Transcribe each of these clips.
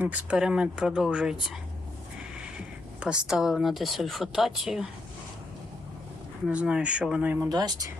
Експеримент продовжується. Поставив на десульфатацію. Не знаю, що воно йому дасть.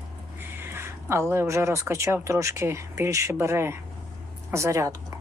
Але вже розкачав трошки більше бере зарядку.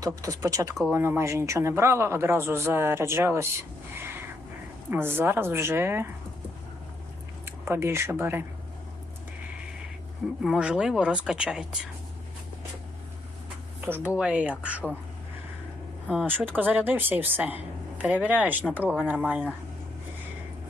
Тобто спочатку воно майже нічого не брало, одразу заряджалось. Зараз вже побільше бере. Можливо, розкачається. Тож буває як, що швидко зарядився і все. Перевіряєш, напруга нормальна.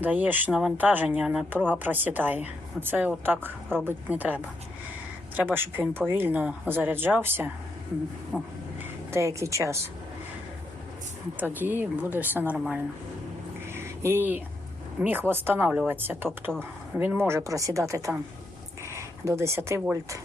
Даєш навантаження, напруга просідає. Оце отак робити не треба. Треба, щоб він повільно заряджався ну, деякий час. Тоді буде все нормально. І міг восстанавливатися, тобто він може просідати там до 10 вольт.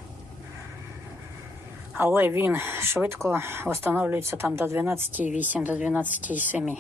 Але він швидко встановлюється там до 12,8, до 12,7.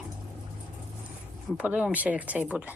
Ну, Подивимося, як цей буде.